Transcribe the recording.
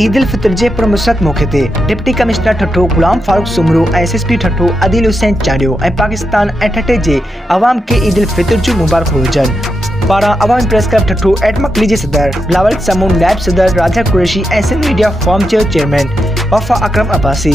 ईद उल फितर जे प्रमुसत मौक़े ते deputy commissioner Thatta Ghulam Farooq Soomro S S P Thatta Adil Hussain चाढ़ियो ऐं पाकिस्तान ऐं ठठे जे आवाम खे ईद उल फितर जूं मुबारक हुजनि। पारां अवामी प्रेस क्लब ठठो एट मकली जे सदर, लावल समून नायब सदर राधा कुरैशी ऐं सिंध मीडिया फॉर्म जो चेयरमैन वफ़ा अकरम अब्बासी।